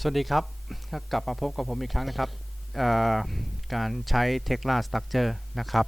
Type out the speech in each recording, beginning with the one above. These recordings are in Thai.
สวัสดีครับกลับมาพบกับผมอีกครั้งนะครับการใช้ Tekla Structure นะครับ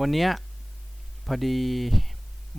วันนี้พอดี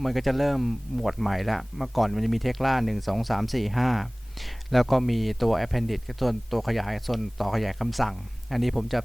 มันก็จะเริ่มหมวดใหม่ละเมื่อก่อนมันจะมี Tekla 1 2 3 4 5 แล้วก็มีตัว appendix ก็ส่วนตัวขยายส่วนต่อขยายคำสั่ง อันนี้ผมจะ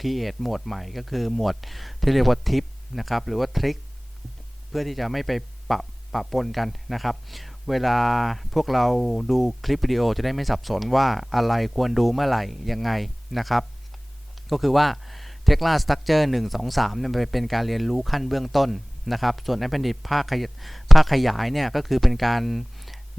create หมวดใหม่ก็คือหมวดที่เรียกว่า tip นะครับ หรือว่า trick เพื่อที่จะไม่ไปปะปะปนกันนะครับ เวลาพวกเราดูคลิปวิดีโอจะได้ไม่สับสนว่าอะไรควรดูเมื่อไหร่ยังไงนะครับ ก็คือว่า Tekla Structure 1 2 3เนี่ยเป็นการเรียนรู้ขั้นเบื้องต้นนะครับ ส่วน Appendix ภาคขยภาคขยายเนี่ยก็คือเป็นการ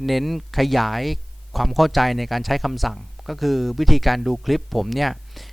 เน้นขยายความเข้าใจในการใช้คำสั่ง ก็คือวิธีการดูคลิปผมเนี่ย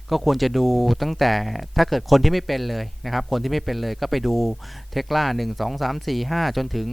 ก็ควรจะดูตั้งแต่ถ้าเกิดคนที่ไม่เป็นเลยนะครับ คนที่ไม่เป็นเลยก็ไปดู Tekla 1 2 3 4 5 จนถึง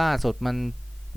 ล่าสุดมัน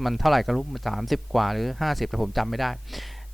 มันเท่าไหร่ก็รู้สามสิบกว่าหรือ 50แต่ผมจำไม่ได้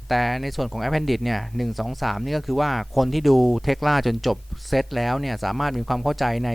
แต่ในส่วนของ Appendix เนี่ยหนึ่งสองสามนี่ก็คือว่าคนที่ดูเทคล่าจนจบเซตแล้วเนี่ยสามารถมีความเข้าใจใน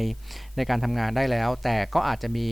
ในการทำงานได้แล้ว แต่ก็อาจจะมี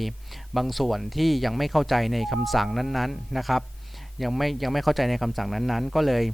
บางส่วนที่ยังไม่เข้าใจในคำสั่งนั้นๆนะครับยังไม่ยังไม่เข้าใจในคำสั่งนั้นๆ ก็เลย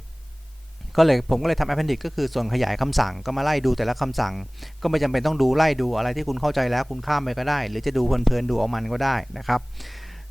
ก็เลยผมก็เลยทำ Appendix ก็คือส่วนขยายคำสั่งก็มาไล่ดูแต่ละคำสั่ง ก็ไม่จำเป็นต้องดูไล่ดูอะไรที่คุณเข้าใจแล้วคุณข้ามไปก็ได้ หรือจะดูเพลินๆดูเอามันก็ได้นะครับ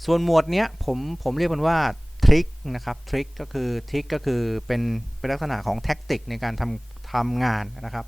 ส่วนหมวดเนี้ยผมผมเรียกมันว่าทริคนะครับทริคก็คือทริคก็คือเป็นเป็นลักษณะของแท็กติกในการทำทำงานนะครับ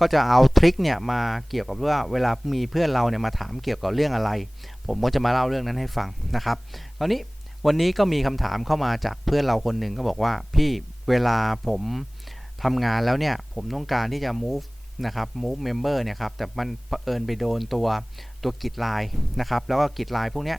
ก็จะเอาทริคเนี่ยมาเกี่ยวกับว่าเวลามีเพื่อนเราเนี่ยมาถามเกี่ยวกับเรื่องอะไร ผมก็จะมาเล่าเรื่องนั้นให้ฟังนะครับตอนนี้วันนี้ก็มีคำถามเข้ามาจากเพื่อนเราคนหนึ่งก็บอกว่าพี่เวลาผมทำงานแล้วเนี่ยผมต้องการที่จะ move นะครับ move member เนี่ยครับแต่มันเผอิญไปโดนตัวตัวกิจไลน์นะครับแล้วก็กิจไลน์พวกเนี้ย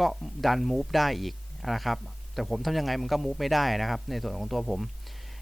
ก็ดัน move ได้อีกนะครับแต่ผมทำยังไงมันก็ move ไม่ได้นะครับ ในส่วนของตัวผม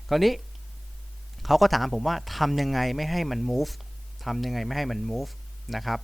คราวนี้เขาก็ถามผมว่าทำยังไงไม่ให้มัน move ทำยังไงไม่ให้มัน move นะครับ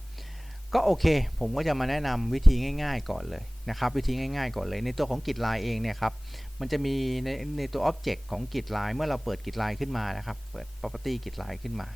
ก็โอเค ผมก็จะมาแนะนำวิธีง่าย ๆ ก่อนเลยนะครับ วิธีง่าย ๆ ก่อนเลย ในตัวของกิจไลน์เองเนี่ยครับ มันจะมีในในตัว object ของกิจไลน์เมื่อเราเปิดกิจไลน์ขึ้นมานะครับ เปิด property กิจไลน์ขึ้นมา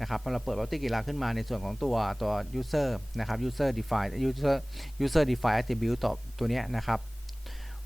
นะครับพอเราเปิด property กีฬาขึ้นมาในส่วนของตัวตัว user นะครับ user define user user define attribute ต่อตัวนี้นะครับ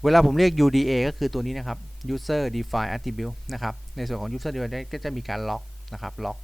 เวลาผมเรียก UDA ก็คือตัวนี้นะครับ user define attribute นะครับในส่วนของ user define ก็จะมีการล็อกนะครับล็อก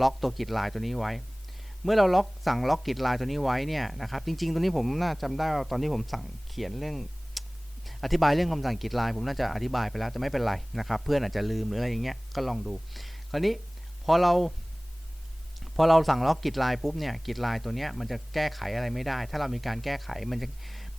ล็อกตัวกิจลน์ตัวนี้ไว้ เมื่อเราล็อกสั่งล็อกกิจลน์ตัวนี้ไว้เนี่ยนะครับจริง ๆ ตัวนี้ผมน่าจำได้ว่าตอนที่ผมสั่งเขียนเรื่องอธิบายเรื่องคำสั่งกิจลน์ผมน่าจะอธิบายไปแล้วแต่ไม่เป็นไรนะครับ เพื่อนอาจจะลืมหรืออะไรอย่างเงี้ยก็ลองดู คราวนี้พอเรา พอเราสั่งล็อกกิจไลน์ปุ๊บเนี่ยกิจไลน์ตัวเนี้ยมันจะแก้ไขอะไรไม่ได้ ถ้าเรามีการแก้ไขมันจะ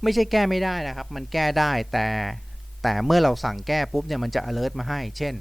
ไม่ใช่แก้ไม่ได้นะครับ มันแก้ได้แต่แต่เมื่อเราสั่งแก้ปุ๊บเนี่ยมันจะ alert มาให้ เช่น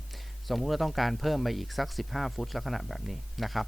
สมมุติเราต้องการเพิ่มไปอีกสัก 15 ฟุตลักษณะแบบนี้นะครับ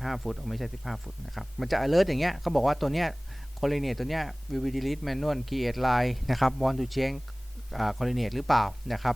15 ฟุตไม่ใช่ 15 ฟุตนะครับ มันจะ alert อย่างเงี้ยเขาบอกว่าตัวเนี้ย coordinate ตัวเนี้ย will be delete manual create line นะครับ want to change coordinate หรือเปล่านะครับ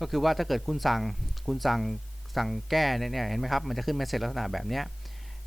ก็คือว่าถ้าเกิดคุณสั่งคุณสั่งสั่งแก้เนี่ยเห็นไหมครับ มันจะขึ้นเมสเซจลักษณะแบบเนี้ย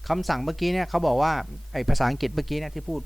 คำสั่งเมื่อกี้เนี่ยเขาบอกว่าไอภาษาอังกฤษเมื่อกี้เนี่ยที่พูด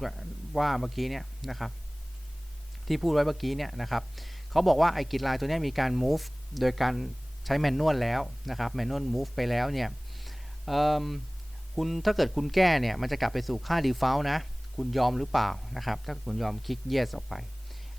ว่าเมื่อกี้เนี่ยนะครับที่พูดไว้เมื่อกี้เนี่ยนะครับเขาบอกว่าไอกิจไลน์ตัวนี้มีการ move โดยการใช้แมนนวลแล้วนะครับแมนนวล move ไปแล้วเนี่ยคุณถ้าเกิดคุณแก้เนี่ยมันจะกลับไปสู่ค่า default นะ คุณยอมหรือเปล่านะครับ ถ้าคุณยอมคลิก yes ออกไป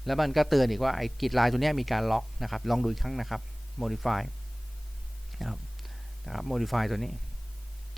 แล้วมันก็เตือนอีกว่าไอกิจไลน์ตัวนี้มีการล็อกนะครับ ลองดูอีกครั้งนะครับ modify นะครับ modify ตัวนี้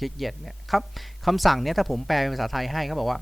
คิก yes เนี่ยครับคำสั่งเนี้ยถ้าผมแปลเป็นภาษาไทยให้เขาบอกว่า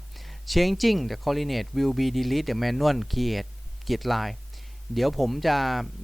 changing the coordinate will be delete the manual create git line เดี๋ยวผมจะ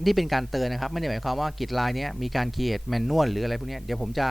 นี่เป็นการเตือนนะครับ ไม่ได้หมายความว่า git line เนี้ยมีการ create manual หรืออะไรพวกนี้เดี๋ยวผมจะ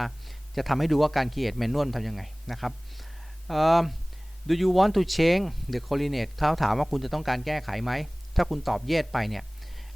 จะทำให้ดูว่าการ create manual ทำยังไงนะครับ uh, do you want to change the coordinate เขาถามว่าคุณจะต้องการแก้ไขไหม ถ้าคุณตอบ yes ไปเนี่ย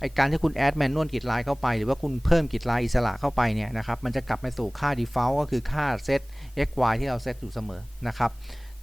ไอการที่คุณแอดแมนนวลกิจไลน์เข้าไป หรือว่าคุณเพิ่มกิจไลน์อิสระเข้าไปเนี่ยนะครับมันจะกลับไปสู่ค่า default ก็คือค่าเซต x y ที่เราเซตอยู่เสมอนะครับ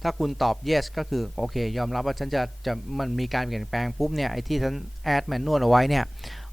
ถ้าคุณตอบ yes ก็คือ โอเค ยอมรับว่าฉันจะจะมันมีการเปลี่ยนแปลงปุ๊บเนี่ยไอที่ฉันแอดแมนนวลเอาไว้เนี่ย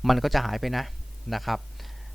มันก็จะหายไปนะนะครับ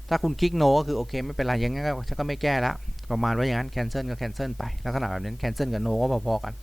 ถ้าคุณคลิก no ก็คือโอเคไม่เป็นไรยังไงก็ฉันก็ไม่แก้ละประมาณว่าอย่างนั้น cancel ก็ cancel ไปลักษณะแบบนี้ cancel กับ no ก็พอๆกัน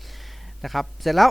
นะครับเสร็จแล้ว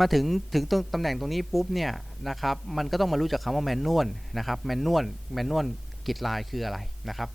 มาถึงถึงตรงตำแหน่งตรงนี้ปุ๊บเนี่ยนะครับมันก็ต้องมารู้จักคำว่าแมนนวลนะครับแมนนวลแมนนวลกิจลายคืออะไรนะครับ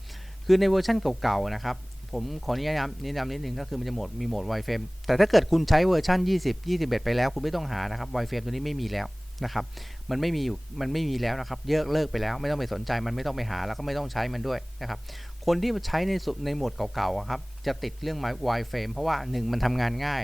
คือในเวอร์ชันเก่าๆนะครับ ผมขออนุญาตแนะนำนิดนึงก็คือมันจะโหมดมีโหมด wireframe แต่ถ้าเกิดคุณใช้เวอร์ชัน20 21 ไปแล้ว คุณไม่ต้องหานะครับ wireframe ตัวนี้ไม่มีแล้วนะครับ มันไม่มีอยู่ มันไม่มีแล้วนะครับ เยอะเลิกไปแล้ว ไม่ต้องไปสนใจ มันไม่ต้องไปหา แล้วก็ไม่ต้องใช้มันด้วยนะครับ คนที่ใช้ในสุในโหมดเก่าๆครับ จะติดเรื่องไม้ wireframe เพราะว่า 1 มันทำงานง่าย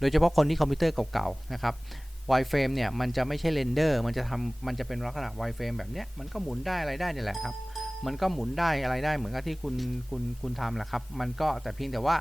โดยเฉพาะคนที่คอมพิวเตอร์เก่าๆนะครับ wireframe เนี่ย มันจะไม่ใช่เรนเดอร์ มันจะทำมันจะเป็นลักษณะ wireframe แบบเนี้ย มันก็หมุนได้อะไรได้เนี่ยแหละครับ มันก็หมุนได้อะไรได้เหมือนกับที่คุณคุณคุณทำแหละครับ มันก็แต่เพียงแต่ว่า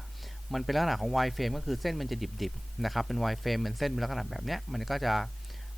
มันเป็นลักษณะของ wireframe ก็คือเส้นมันจะดิบๆนะครับ เป็น wireframe เป็นเส้นเป็นลักษณะแบบเนี้ยมันก็จะ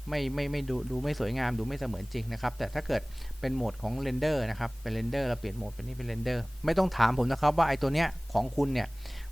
ไม่ไม่ไม่ดูดูไม่สวยงามดูไม่เสมือนจริงนะครับ แต่ถ้าเกิดเป็นโหมดของเรนเดอร์นะครับเป็นเรนเดอร์เราเปลี่ยนโหมดเป็นนี่เป็นเรนเดอร์ไม่ต้องถามผมนะครับว่าไอ้ตัวเนี้ยของคุณเนี่ย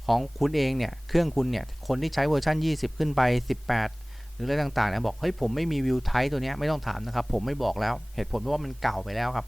ของคุณเองเนี่ยเครื่องคุณเนี่ยคนที่ใช้เวอร์ชัน20 ขึ้นไป 18 หรืออะไรต่างๆเนี่ยบอกเฮ้ยผมไม่มีวิวไทป์ตัวเนี้ยไม่ต้องถามนะครับผมไม่บอกแล้วเหตุผลเพราะว่ามันเก่าไปแล้วครับ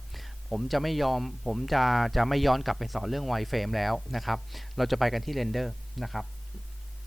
ผมจะไม่ยอมผมจะจะไม่ย้อนกลับไปสอนเรื่อง wireframe แล้วนะครับ เราจะไปกันที่เรนเดอร์นะครับ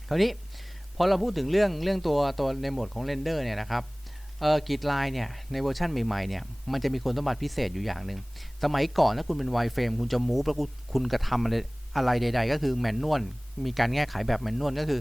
คราวนี้พอเราพูดถึงเรื่องเรื่องตัวตัวในโหมดของเรนเดอร์เนี่ยนะครับเออกรีดไลน์เนี่ยในเวอร์ชันใหม่ๆเนี่ยมันจะมีคุณสมบัติพิเศษอยู่อย่างหนึ่งสมัยก่อนถ้าคุณเป็น wireframe คุณจะ move แล้วคุณคุณกระทำอะไรอะไรใด ๆ ก็คือแมนนวลมีการแก้ไขแบบแมนนวลก็คือ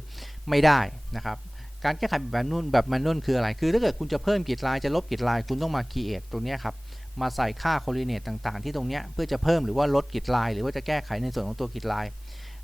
ไม่ได้นะครับการแก้ไขแบบแมนนวลแบบแมนนวลคืออะไร คือถ้าเกิดคุณจะเพิ่มกรีดไลน์จะลบกรีดไลน์คุณต้องมา create ตัวนี้ครับ มาใส่ค่า coordinate ต่างๆ ที่ตรงเนี้ยเพื่อจะเพิ่มหรือว่าลดกิดไลน์หรือว่าจะแก้ไขในส่วนของตัวกิดไลน์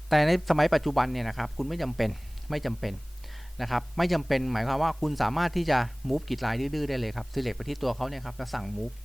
แต่ในสมัยปัจจุบันเนี่ยนะครับคุณไม่จำเป็นไม่จำเป็นนะครับไม่จำเป็นหมายความว่าคุณสามารถที่จะ move กริดไลน์ดื้อๆได้เลยครับ select ไปที่ตัวเขาเนี่ยครับแล้วสั่ง move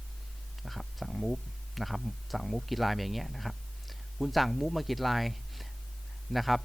นะครับสั่ง move นะครับสั่ง move กริดไลน์อย่างเงี้ยนะครับคุณสั่ง move มากิดไลน์นะครับ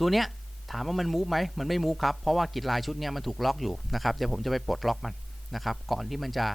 ตัวเนี้ยถามว่ามัน move ไหมมันไม่ move ครับเพราะว่ากิดไลน์ชุดเนี้ยมันถูกล็อกอยู่นะครับเดี๋ยวผมจะไปปลดล็อกมันนะครับก่อนที่มันจะ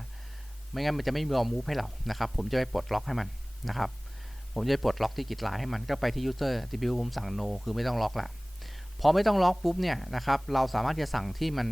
ไม่งั้นมันจะไม่ยอมมูฟให้เรานะครับ ผมจะไปปลดล็อกให้มันนะครับ ผมจะไปปลดล็อกที่กิจไลน์ให้มันก็ไปที่ user attribute ผมสั่ง no คือไม่ต้องล็อกละพอไม่ต้องล็อกปุ๊บเนี่ยนะครับ เราสามารถจะสั่งที่มัน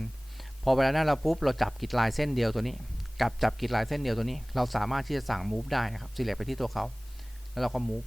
พอเวลานั้นเราปุ๊บเราจับกิจไลน์เส้นเดียวตัวนี้ กับจับกิจไลน์เส้นเดียวตัวนี้ เราสามารถที่จะสั่ง move ได้นะครับ select ไปที่ตัวเขาแล้วเราก็ move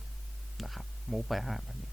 นะครับ move ไปแบบนี้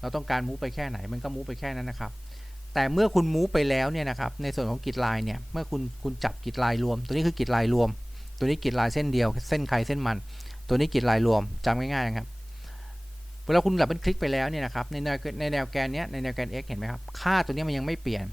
เราต้องการ move ไปแค่ไหน มันก็ move ไปแค่นั้นนะครับแต่เมื่อคุณ move ไปแล้วเนี่ยนะครับในส่วนของกิจไลน์เนี่ยเมื่อคุณคุณจับกิจไลน์รวม ตัวนี้คือกิจไลน์รวม ตัวนี้กรีดลายเส้นเดียว เส้นใครเส้นมัน ตัวนี้กรีดลายรวมจำง่ายๆนะครับเวลาคุณดับเบิลคลิกไปแล้วเนี่ยนะครับในแนวในแนวแกนเนี้ยในแนวแกน x เห็นไหมครับค่าตัวนี้มันยังไม่เปลี่ยน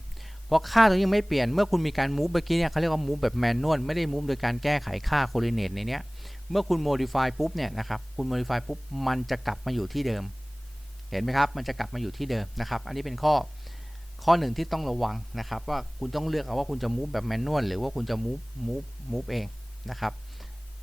เพราะค่าตัวนี้ยังไม่เปลี่ยนเมื่อคุณมีการ move เมื่อกี้เนี่ยเขาเรียกว่า move แบบแมนนวลไม่ได้ move โดยการแก้ไขค่า coordinate ในเนี้ยเมื่อคุณ modify ปุ๊บเนี่ยนะครับคุณ modify ปุ๊บมันจะกลับมาอยู่ที่เดิม เห็นไหมครับมันจะกลับมาอยู่ที่เดิมนะครับอันนี้เป็นข้อข้อหนึ่งที่ต้องระวังนะครับว่าคุณต้องเลือกเอาว่าคุณจะ move แบบแมนนวลหรือว่าคุณจะ move move move เอง นะครับ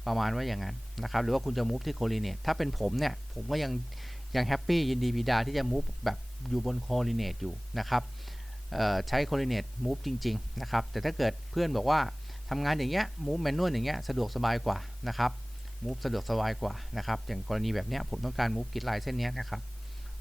ประมาณว่าอย่างนั้นนะครับ หรือว่าคุณจะ move ที่ coordinate ถ้าเป็นผมเนี่ย ผมก็ยังยังแฮปปี้ยินดีบิดาที่จะ move แบบอยู่บน coordinate อยู่นะครับใช้ coordinate move จริง ๆ นะครับ แต่ถ้าเกิดเพื่อนบอกว่าทำงานอย่างเงี้ย move manual อย่างเงี้ยสะดวกสบายกว่านะครับ move สะดวกสบายกว่านะครับอย่างกรณีแบบเนี้ยผมต้องการ move กิดไลน์เส้นนี้นะครับ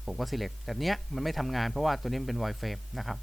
ผมก็ select แต่เนี้ยมันไม่ทำงานเพราะว่าตัวนี้เป็น wireframe นะครับ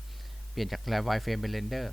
เปลี่ยนจาก wireframe เป็น render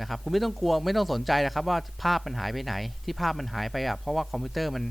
นะครับคุณไม่ต้องกลัวไม่ต้องสนใจนะครับว่าภาพมันหายไปไหน ที่ภาพมันหายไปอะเพราะว่าคอมพิวเตอร์มัน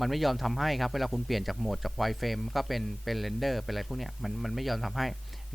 มันไม่ยอมทำให้ครับเวลาคุณเปลี่ยนจากโหมดจาก wireframe ก็เป็นเป็นเรนเดอร์เป็นอะไรพวกเนี้ยมันมันไม่ยอมทำให้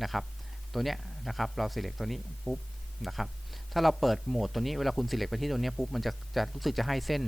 นะครับ ตัวเนี้ยนะครับเรา select ตัวนี้ปุ๊บนะครับถ้าเราเปิดโหมดตัวนี้เวลาคุณ select ไปที่ตัวนี้ปุ๊บมันจะจะรู้สึกจะให้เส้น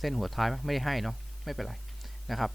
เส้นหัวท้ายไหมไม่ได้ให้เนาะไม่เป็นไรนะครับ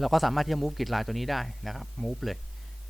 เราก็สามารถที่จะ move กริดไลน์ตัวนี้ได้นะครับ move เลย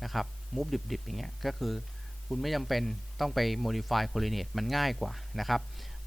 นะครับ move ดิบๆอย่างเงี้ยก็คือ คุณไม่จำเป็นต้องไป modify coordinate มันง่ายกว่านะครับ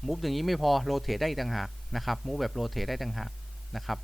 move อย่างนี้ไม่พอ rotate ได้ต่างหากนะครับ move แบบ rotate ได้ต่างหากนะครับ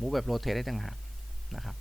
move แบบ rotate ได้ต่างหากนะครับ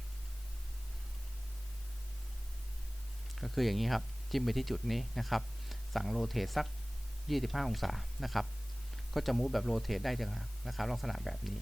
ก็คืออย่างนี้ครับ จิ้มไปที่จุดนี้นะครับ สั่ง rotate สัก 25 องศานะครับ ก็จะ move แบบ rotate ได้ต่างหากนะครับ ลักษณะแบบนี้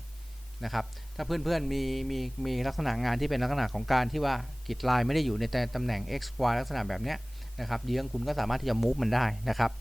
นะครับถ้าเพื่อนๆ มีมีมีลักษณะงานที่เป็นลักษณะของการที่ว่ากิดลน์ไม่ได้อยู่ในตำแหน่ง x y ลักษณะแบบเนี้ย นะครับเยื้องคุณก็สามารถที่จะ move มันได้นะครับ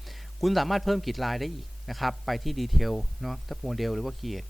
คุณสามารถเพิ่มกริดไลน์ได้อีกนะครับ ไปที่ดีเทลเนาะถ้าโมเดลหรือว่า create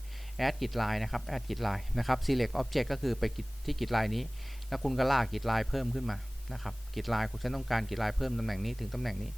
add กริดไลน์นะครับ add กริดไลน์นะครับ select object ก็คือไปที่กริดไลน์นี้ แล้วคุณก็ลากกริดไลน์เพิ่มขึ้นมานะครับกริดไลน์คุณฉันต้องการกริดไลน์เพิ่มตำแหน่งนี้ถึงตำแหน่งนี้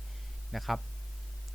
นะครับ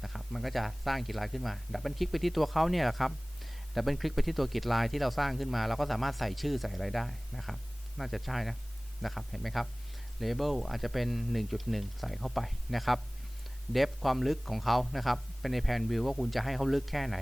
นะครับ มันก็จะสร้างกริดไลน์ขึ้นมาดับเบิลคลิกไปที่ตัวเขาเนี่ยแหละครับดับเบิลคลิกไปที่ตัวกริดไลน์ที่เราสร้างขึ้นมา เราก็สามารถใส่ชื่อใส่อะไรได้นะครับ น่าจะใช่นะนะครับ เห็นไหมครับ label อาจจะเป็น 1.1 ใส่เข้าไปนะครับ depth ความลึกของเขานะครับ เป็นในแผนวิวว่าคุณจะให้เขาลึกแค่ไหน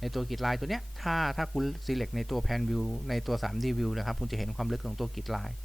ในตัวกริดไลน์ตัวเนี้ย ถ้าถ้าคุณ select ในตัวแผนวิวในตัว 3D view นะครับ คุณจะเห็นความลึกของตัวกริดไลน์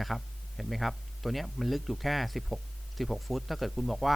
นะครับ เห็นไหมครับ ตัวเนี้ยมันลึกอยู่แค่ 16 16 ฟุต ถ้าเกิดคุณบอกว่า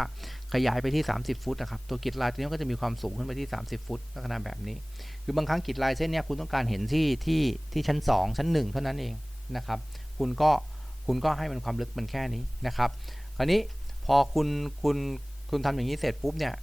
ขยายไปที่ 30 ฟุตนะครับ ตัวกริดลายตัวนี้ก็จะมีความสูงขึ้นไปที่ 30 ฟุตลักษณะแบบนี้ คือบางครั้งกริดลายเส้นเนี้ยคุณต้องการเห็นที่ที่ที่ชั้น 2 ชั้น 1 เท่านั้นเองนะครับ คุณก็ คุณก็ให้มันความลึกมันแค่นี้นะครับ คราวนี้พอคุณคุณคุณทำอย่างนี้เสร็จปุ๊บเนี่ย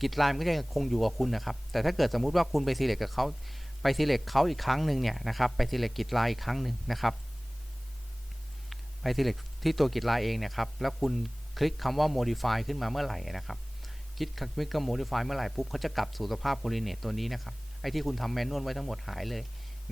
กริดลายมันก็จะคงอยู่กับคุณนะครับ แต่ถ้าเกิดสมมุติว่าคุณไป select กับเขาไป select เขาอีกครั้งหนึ่งเนี่ยนะครับไป select กริดลายอีกครั้งหนึ่งนะครับ ไป select ที่ตัวกริดลายเองเนี่ยครับแล้วคุณคลิกคำว่า modify ขึ้นมาเมื่อไหร่นะครับคลิกคลิกกับ modify เมื่อไหร่ปุ๊บเขาจะกลับสู่สภาพ coordinate ตัวนี้นะครับไอ้ที่คุณทำแมนนวลไว้ทั้งหมดหายเลย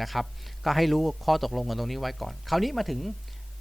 นะครับ ก็ให้รู้ข้อตกลงกันตรงนี้ไว้ก่อน คราวนี้มาถึง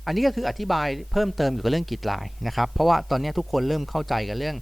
อันนี้ก็คืออธิบายเพิ่มเติมอยู่กับเรื่องกริดลายนะครับ เพราะว่าตอนนี้ทุกคนเริ่มเข้าใจกับเรื่อง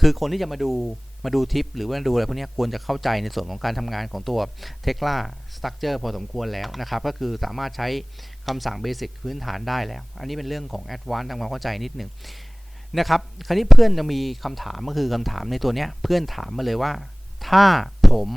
คือคนที่จะมาดูมาดูทิป หรือว่าดูอะไรพวกนี้ควรจะเข้าใจในส่วนของการทำงานของตัว t e c l a Structure พอสมควรแล้วนะครับ ก็คือสามารถใช้คำสั่งเบสิกพื้นฐานได้แล้ว อันนี้เป็นเรื่องของ Advanced ทำความเข้าใจนิดหนึ่งนะครับ คราวนี้เพื่อนจะมีคำถามก็คือคำถามในตัวเนี้ยเพื่อนถามมาเลยว่า ถ้าผม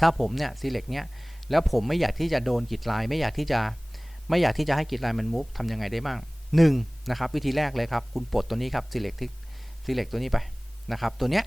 ถ้าผมเนี่ย select เนี้ยแล้วผมไม่อยากที่จะโดนกริดลายไม่อยากที่จะ ไม่อยากที่จะให้กริดลายมัน move ทำยังไงได้บ้างหนึ่งนะครับวิธีแรกเลยครับ คุณปลดตัวนี้ครับ select ที่ select ตัวนี้ไปนะครับ ตัวเนี้ย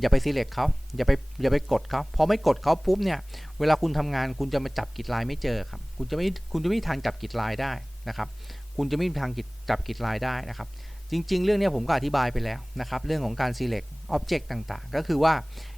อย่าไป select เขาอย่าไปอย่าไปกดเขาพอไม่กดเขาปุ๊บเนี่ยเวลาคุณทำงานคุณจะมาจับกริดลายไม่เจอครับ คุณจะไม่คุณจะไม่ทางจับกริดลายได้นะครับ คุณจะไม่มีทางจับกริดลายได้นะครับ จริง ๆ เรื่องนี้ผมก็อธิบายไปแล้วนะครับ เรื่องของการ select object ต่างๆ ก็คือว่า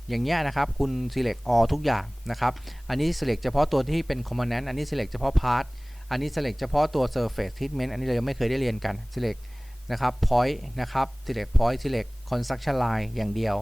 อย่างเงี้ยนะครับ คุณ select all ทุกอย่างนะครับ อันนี้ select เฉพาะตัวที่เป็น component อันนี้ select เฉพาะ part อันนี้ select เฉพาะตัว surface treatment อันนี้เรายังไม่เคยได้เรียนกัน select นะครับ point นะครับ select point select construction line อย่างเดียว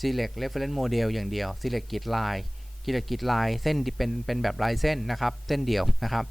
select reference model อย่างเดียว select grid line select grid line เส้นที่เป็นเป็นแบบลายเส้นนะครับ เส้นเดียวนะครับ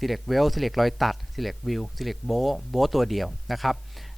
select well select รอยตัด select view select bow bow ตัวเดียวนะครับ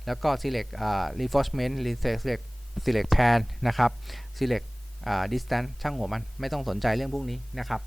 แล้วก็ select uh, reinforcement select select pan นะครับ select uh, distance ช่างหัวมันไม่ต้องสนใจเรื่องพวกนี้นะครับ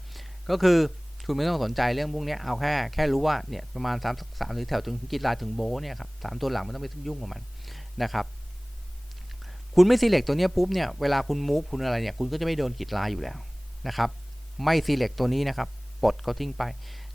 ก็คือ คุณไม่ต้องสนใจเรื่องพวกนี้เอาแค่แค่รู้ว่าเนี่ยประมาณ3 3หรือแถวถึงกีฬาถึงโบเนี่ยครับสามตัวหลังมันต้องไปยุ่งกับมันนะครับคุณไม่ select ตัวนี้ปุ๊บเนี่ยเวลาคุณ move คุณอะไรเนี่ยคุณก็จะไม่โดนกีฬาอยู่แล้วนะครับไม่ select ตัวนี้นะครับปลดเขาทิ้งไป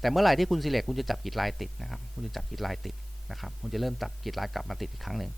แต่เมื่อไหร่ที่คุณ select คุณจะจับกีฬาติดนะครับคุณจะจับกีฬาติดนะครับคุณจะเริ่มจับกีฬากลับมาติดอีกครั้งหนึ่ง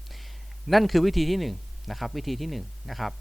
นั่นคือวิธีที่1นนะครับวิธีที่1นนะครับ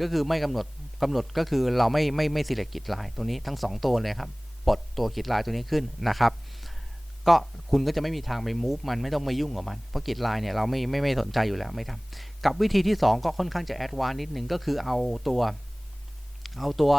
ก็คือไม่กำหนดกำหนดก็คือเราไม่ไม่ไม่ select กีฬาตัวนี้ทั้ง 2 ตัวเลยครับ ปลดตัวกริดลายตัวนี้ขึ้นนะครับ ก็คุณก็จะไม่มีทางไป move มันไม่ต้องมายุ่งกับมัน เพราะกริดลายเนี่ยเราไม่ไม่ไม่สนใจอยู่แล้วไม่ทำกับวิธีที่ 2 ก็ค่อนข้างจะ advanced นิดหนึ่งก็คือเอาตัวเอาตัว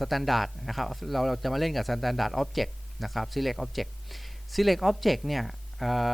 สแตนดาร์ดนะครับเราเราจะมาเล่นกับ standard object นะครับ select object select object เนี่ย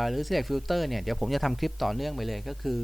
หรือ select filter เนี่ยเดี๋ยวผมจะทำคลิปต่อเนื่องไปเลยก็คือ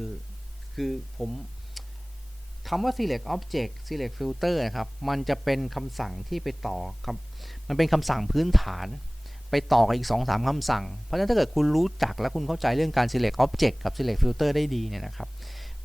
คือผม คำว่า select object select filter นะครับ มันจะเป็นคำสั่งที่ไปต่อมันเป็นคำสั่งพื้นฐาน ไปต่อกับอีก 2-3คำสั่ง เพราะฉะนั้นถ้าเกิดคุณรู้จักและคุณเข้าใจเรื่องการ select object กับ select filter ได้ดีเนี่ยนะครับ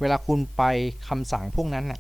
เวลาคุณไปคำสั่งพวกนั้นน่ะ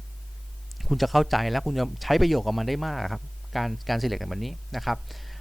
คุณจะเข้าใจและคุณจะใช้ประโยชน์กับมันได้มากครับ การการ select แบบนี้นะครับ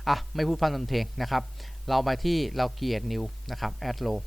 อะไม่พูดพันธ์เทงนะครับ เราไปที่เรา create new นะครับ add row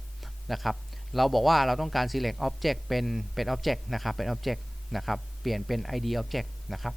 นะครับ เราบอกว่าเราต้องการ select object เป็นเป็น object นะครับ เป็น object นะครับเปลี่ยนเป็น id object นะครับ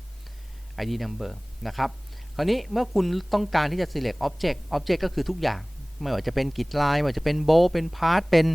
id number นะครับคราวนี้เมื่อคุณต้องการที่จะ select object object ก็คือทุกอย่าง ไม่ว่าจะเป็นกิจลายไม่ว่าจะเป็นโบเป็นพาร์ทเป็น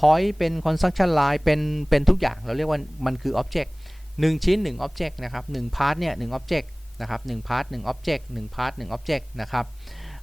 point เป็น construction line เป็นเป็นทุกอย่างเราเรียกว่ามันคือ object 1 ชิ้น 1 object นะครับ1 part เนี่ย1 object นะครับ1 part 1 object 1 part 1 object นะครับ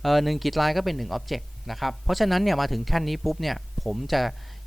เอ่อ1กิจลายก็เป็น 1 object นะครับเพราะฉะนั้นเนี่ยมาถึงขั้นนี้ปุ๊บเนี่ยผมจะ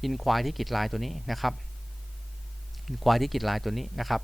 inquire ที่กิจลายตัวนี้นะครับ ควายที่กิดลายตัวนี้นะครับ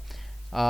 อ๋อ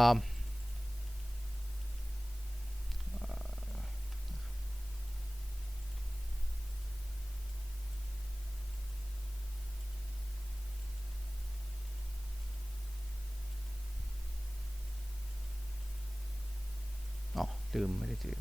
ลืมไม่ได้ถือ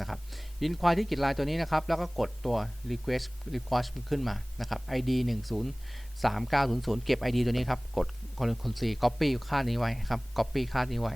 นะครับยินควายที่กิดลายตัวนี้นะครับ แล้วก็กดตัว request request ขึ้นมานะครับ id 10 3900 เก็บ id ตัวนี้ครับ กดคนคน C copy ค่านี้ไว้ครับ copy ค่านี้ไว้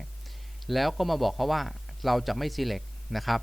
แล้วก็มาบอกเขาว่าเราจะไม่ select นะครับ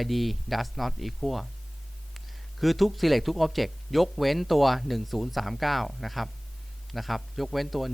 id does not equal คือทุก select ทุก object ยกเว้นตัว 1039 นะครับ นะครับ ยกเว้นตัว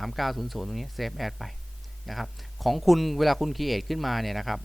103900 ตรงนี้ save as ไปนะครับ ของคุณเวลาคุณ create ขึ้นมาเนี่ยนะครับ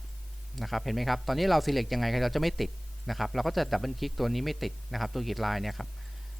นะครับเห็นไหมครับตอนนี้เรา select ยังไงเราจะไม่ติดนะครับเราก็จะดับเบิลคลิกตัวนี้ไม่ติดนะครับตัวกีดลายเนี่ยครับ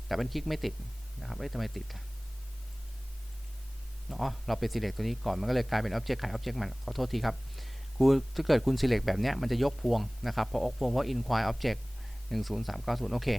ดับเบิลคลิกไม่ติดนะครับเอ๊ะทำไมติดอะอ๋อเราไป select ตัวนี้ก่อนมันก็เลยกลายเป็น object ขาย object มันขอโทษทีครับคุณถ้าเกิดคุณ select แบบเนี้ยมันจะยกพวงนะครับพออกพวงเพราะ inquire object 10390 โอเค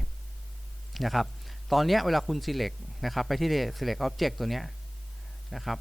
นะครับตอนเนี้ยเวลาคุณ select นะครับไปที่ select object ตัวเนี้ยนะครับ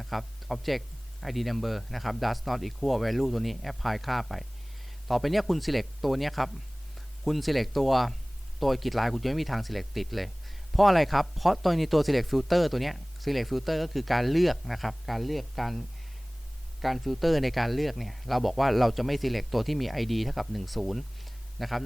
นะครับ object id number นะครับ does not equal value ตัวนี้ apply ค่าไป ต่อไปเนี้ยคุณ select ตัวเนี้ยครับ คุณ select ตัวตัวกิจลายคุณจะไม่มีทาง select ติดเลย เพราะอะไรครับ เพราะตัวในตัว select filter ตัวเนี้ย select filter ก็คือการเลือกนะครับ การเลือกการการฟิลเตอร์ในการเลือกเนี่ย เราบอกว่าเราจะไม่ select ตัวที่มี id เท่ากับ 10 นะครับ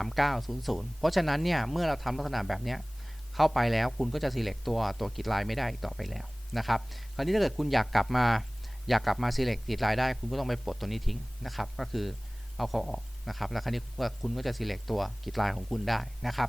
103900 เพราะฉะนั้นเนี่ย เมื่อเราทำลักษณะแบบเนี้ยเข้าไปแล้วคุณก็จะ select ตัวตัวกิจลายไม่ได้อีกต่อไปแล้วนะครับ คราวนี้ถ้าเกิดคุณอยากกลับมา อยากกลับมา select กิจลายได้ คุณก็ต้องไปปลดตัวนี้ทิ้งนะครับ ก็คือเอาเขาออกนะครับ แล้วคราวนี้คุณก็จะ select ตัวกิจลายของคุณได้นะครับ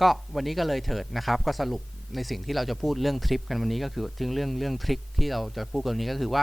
ก็วันนี้ก็เลยเถิดนะครับ ก็สรุปในสิ่งที่เราจะพูดเรื่องทริปกันวันนี้ก็คือถึงเรื่องเรื่องทริคที่เราจะพูดกันวันนี้ก็คือว่า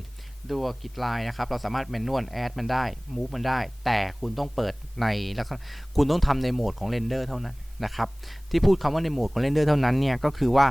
1. ตัวกิจลายนะครับ เราสามารถแมนนวลแอดมันได้มูฟมันได้ แต่คุณต้องเปิดในแลักษณะคุณต้องทำในโหมดของเรนเดอร์เท่านั้นนะครับ ที่พูดคำว่าในโหมดของเรนเดอร์เท่านั้นเนี่ยก็คือว่า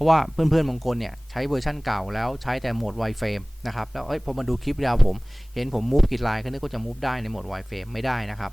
ราะว่าเพื่อนๆบางคนเนี่ยใช้เวอร์ชันเก่าแล้วใช้แต่โหมด wireframe นะครับแล้วเอ้ยพอมาดูคลิปยาวผม เห็นผมมูฟกิจลายก็นึกว่าจะมูฟได้ในโหมด wireframe ไม่ได้นะครับ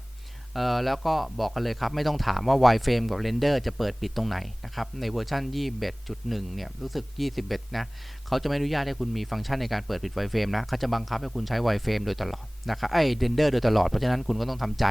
เอ่อแล้วก็บอกกันเลยครับ ไม่ต้องถามว่า wireframe กับ render จะเปิดปิดตรงไหนนะครับ ในเวอร์ชัน21.1 เนี่ย รู้สึก 21 นะ เขาจะไม่อนุญาตให้คุณมีฟังก์ชันในการเปิดปิด wireframe นะ เขาจะบังคับให้คุณใช้ wireframe โดยตลอดนะครับไอ้ render โดยตลอด เพราะฉะนั้นคุณก็ต้องทำใจ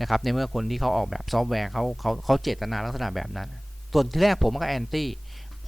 นะครับ ในเมื่อคนที่เขาออกแบบซอฟต์แวร์เขาเขาเขาเจตนาลักษณะแบบนั้น ส่วนที่แรกผมก็แอนตี้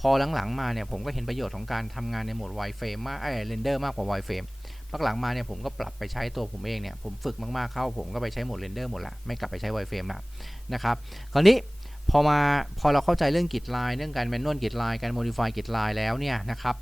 พอหลังๆมาเนี่ยผมก็เห็นประโยชน์ของการทำงานในโหมด wireframe มากไอ้ render มากกว่า wireframe พักหลังมาเนี่ยผมก็ปรับไปใช้ตัวผมเองเนี่ยผมฝึกมากๆเข้าผมก็ไปใช้โหมดเรนเดอร์หมดละไม่กลับไปใช้ wireframe ละนะครับคราวนี้พอมาพอเราเข้าใจเรื่องกิจลายเรื่องการแมนนวลกิจลายการโมดิฟายกิจลายแล้วเนี่ยนะครับ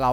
เรา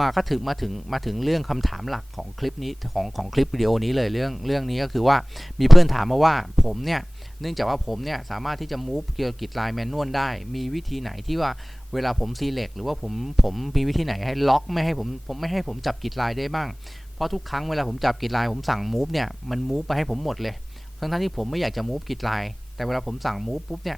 มาก็ถึงมาถึงมาถึงเรื่องคำถามหลักของคลิปนี้ของของคลิปวิดีโอนี้เลยเรื่องเรื่องนี้ก็คือว่ามีเพื่อนถามมาว่าผมเนี่ย เนื่องจากว่าผมเนี่ยสามารถที่จะ move เกี่ยวกับกิจลายแมนนวลได้ มีวิธีไหนที่ว่าเวลาผม select หรือว่าผมผมมีวิธีไหนให้ล็อกไม่ให้ผมผมไม่ให้ผมจับกิจลายได้บ้าง เพราะทุกครั้งเวลาผมจับกิจลายผมสั่ง move เนี่ยมัน move ไปให้ผมหมดเลย ทั้งทั้งที่ผมไม่อยากจะ move กิจลายแต่เวลาผมสั่ง move ปุ๊บเนี่ย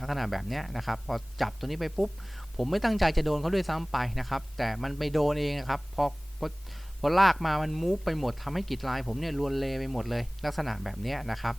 ลักษณะแบบเนี้ยนะครับพอจับตัวนี้ไปปุ๊บผมไม่ตั้งใจจะโดนเขาด้วยซ้ำไปนะครับแต่มันไปโดนเองนะครับพอพอพอลากมามัน move ไปหมดทำให้กิจลายผมเนี่ยลวนเลไปหมดเลยลักษณะแบบนี้นะครับ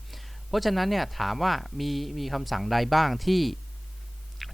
เพราะฉะนั้นเนี่ยถามว่ามีมีคำสั่งใดบ้างที่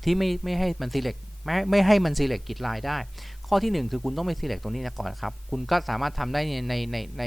ที่ไม่ไม่ให้มัน select ไม่ไม่ให้มัน select กิจลายได้ ข้อที่ 1 คือคุณต้องไป select ตัวนี้นะก่อนครับ คุณก็สามารถทำได้ในในในใน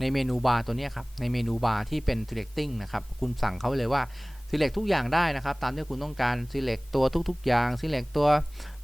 ในเมนูบาร์ตัวนี้ครับ ในเมนูบาร์ที่เป็น selecting นะครับ คุณสั่งเขาเลยว่า select ทุกอย่างได้นะครับ ตามที่คุณต้องการ select ตัวทุก ๆ อย่าง select ตัว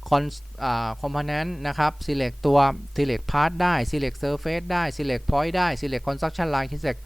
con อ่า component นะครับ select ตัว select part ได้ select surface ได้ select point ได้ select construction line select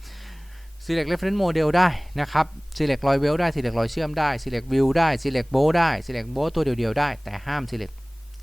select reference model ได้นะครับ select รอยเวลได้ select รอยเชื่อมได้ select view ได้ select bow ได้ select bow ตัวเดียวๆได้ แต่ห้าม select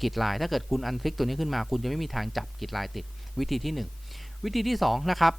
กิจลาย ถ้าเกิดคุณอันคลิกตัวนี้ขึ้นมาคุณจะไม่มีทางจับกิจลายติดวิธีที่ 1 วิธีที่ 2 นะครับ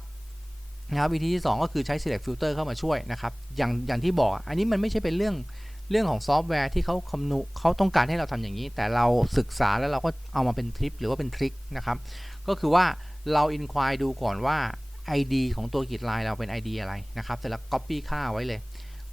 นะครับวิธีที่ 2 ก็คือใช้ select filter เข้ามาช่วยนะครับอย่างอย่างที่บอกอันนี้มันไม่ใช่เป็นเรื่องเรื่องของซอฟต์แวร์ที่เขาคำนุเขาต้องการให้เราทำอย่างนี้ แต่เราศึกษาแล้วเราก็เอามาเป็นทริปหรือว่าเป็นทริคนะครับก็คือว่าเรา inquire ดูก่อนว่า ID ของตัวกิจลายเราเป็น ID อะไรนะครับ เสร็จแล้ว copy ค่าไว้เลย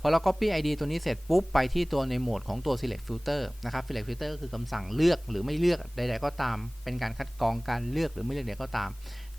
พอเรา copy ID ตัวนี้เสร็จปุ๊บไปที่ตัวในโหมดของตัว select filter นะครับ select filter ก็คือคำสั่งเลือกหรือไม่เลือกใดๆก็ตาม เป็นการคัดกรองการเลือกหรือไม่เลือกใดก็ตาม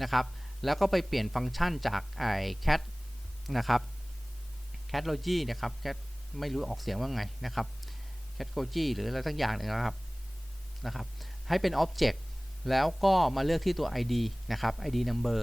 นะครับ แล้วก็ไปเปลี่ยนฟังก์ชันจากไอ้ cat นะครับ catlogy นะครับ cat ไม่รู้ออกเสียงว่าไงนะครับ catlogy หรืออะไรสักอย่างหนึ่งนะครับนะครับ ให้เป็น object แล้วก็มาเลือกที่ตัว ID นะครับ ID number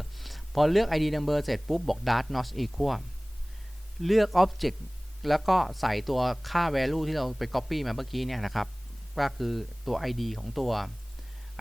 พอเลือก ID number เสร็จปุ๊บ บอก dart not equal เลือก object แล้วก็ใส่ตัวค่า value ที่เราไป copy มาเมื่อกี้เนี่ยนะครับ ก็คือตัว ID ของตัว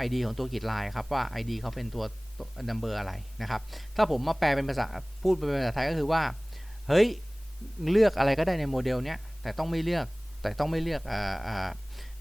ID ของตัวกิจลายครับว่า ID เขาเป็นตัว number อะไรนะครับ ถ้าผมมาแปลเป็นภาษาพูดเป็นภาษาไทยก็คือว่า เฮ้ย เลือกอะไรก็ได้ในโมเดลเนี้ย แต่ต้องไม่เลือก แต่ต้องไม่เลือกอ่าอ่า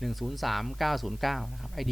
103909 นะครับ ID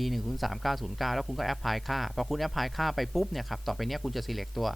103909 แล้วคุณก็แอปพลายค่า พอคุณแอปพลายค่าไปปุ๊บเนี่ยครับ ต่อไปเนี้ยคุณจะ select ตัว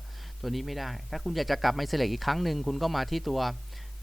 ตัวนี้ไม่ได้ ถ้าคุณอยากจะกลับมา select อีกครั้งหนึ่งคุณก็มาที่ตัว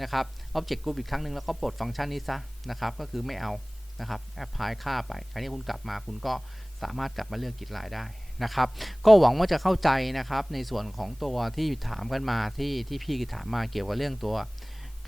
นะครับ object group อีกครั้งหนึ่งแล้วก็ปลดฟังก์ชันนี้ซะนะครับ ก็คือไม่เอานะครับ แอปพลายค่าไป คราวนี้คุณกลับมาคุณก็สามารถกลับมาเลือกกิจลายได้นะครับ ก็หวังว่าจะเข้าใจนะครับในส่วนของตัวที่ถามกันมาที่ที่พี่ถามมาเกี่ยวกับเรื่องตัว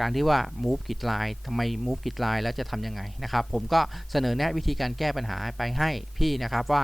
การที่ว่า move git line ทำไม move git line แล้วจะทำยังไงนะครับ ผมก็เสนอแนะวิธีการแก้ปัญหาไปให้พี่นะครับว่า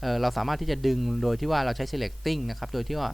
เเราสามารถที่จะดึงโดยที่ว่าเราใช้ selecting นะครับ โดยที่ว่า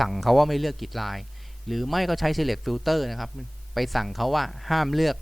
สั่งเขาว่าไม่เลือก git line หรือไม่ก็ใช้ select filter นะครับ ไปสั่งเขาว่าห้ามเลือก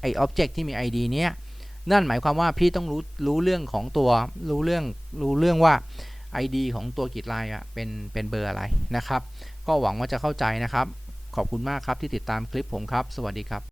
ไอ้ object ที่มี id เนี้ยนั่นหมายความว่าพี่ต้องรู้รู้เรื่องของตัวรู้เรื่องรู้เรื่องว่า ID ของตัวกิจไลน์อะเป็นเป็นเบอร์อะไรนะครับ ก็หวังว่าจะเข้าใจนะครับ ขอบคุณมากครับที่ติดตามคลิปผมครับ สวัสดีครับ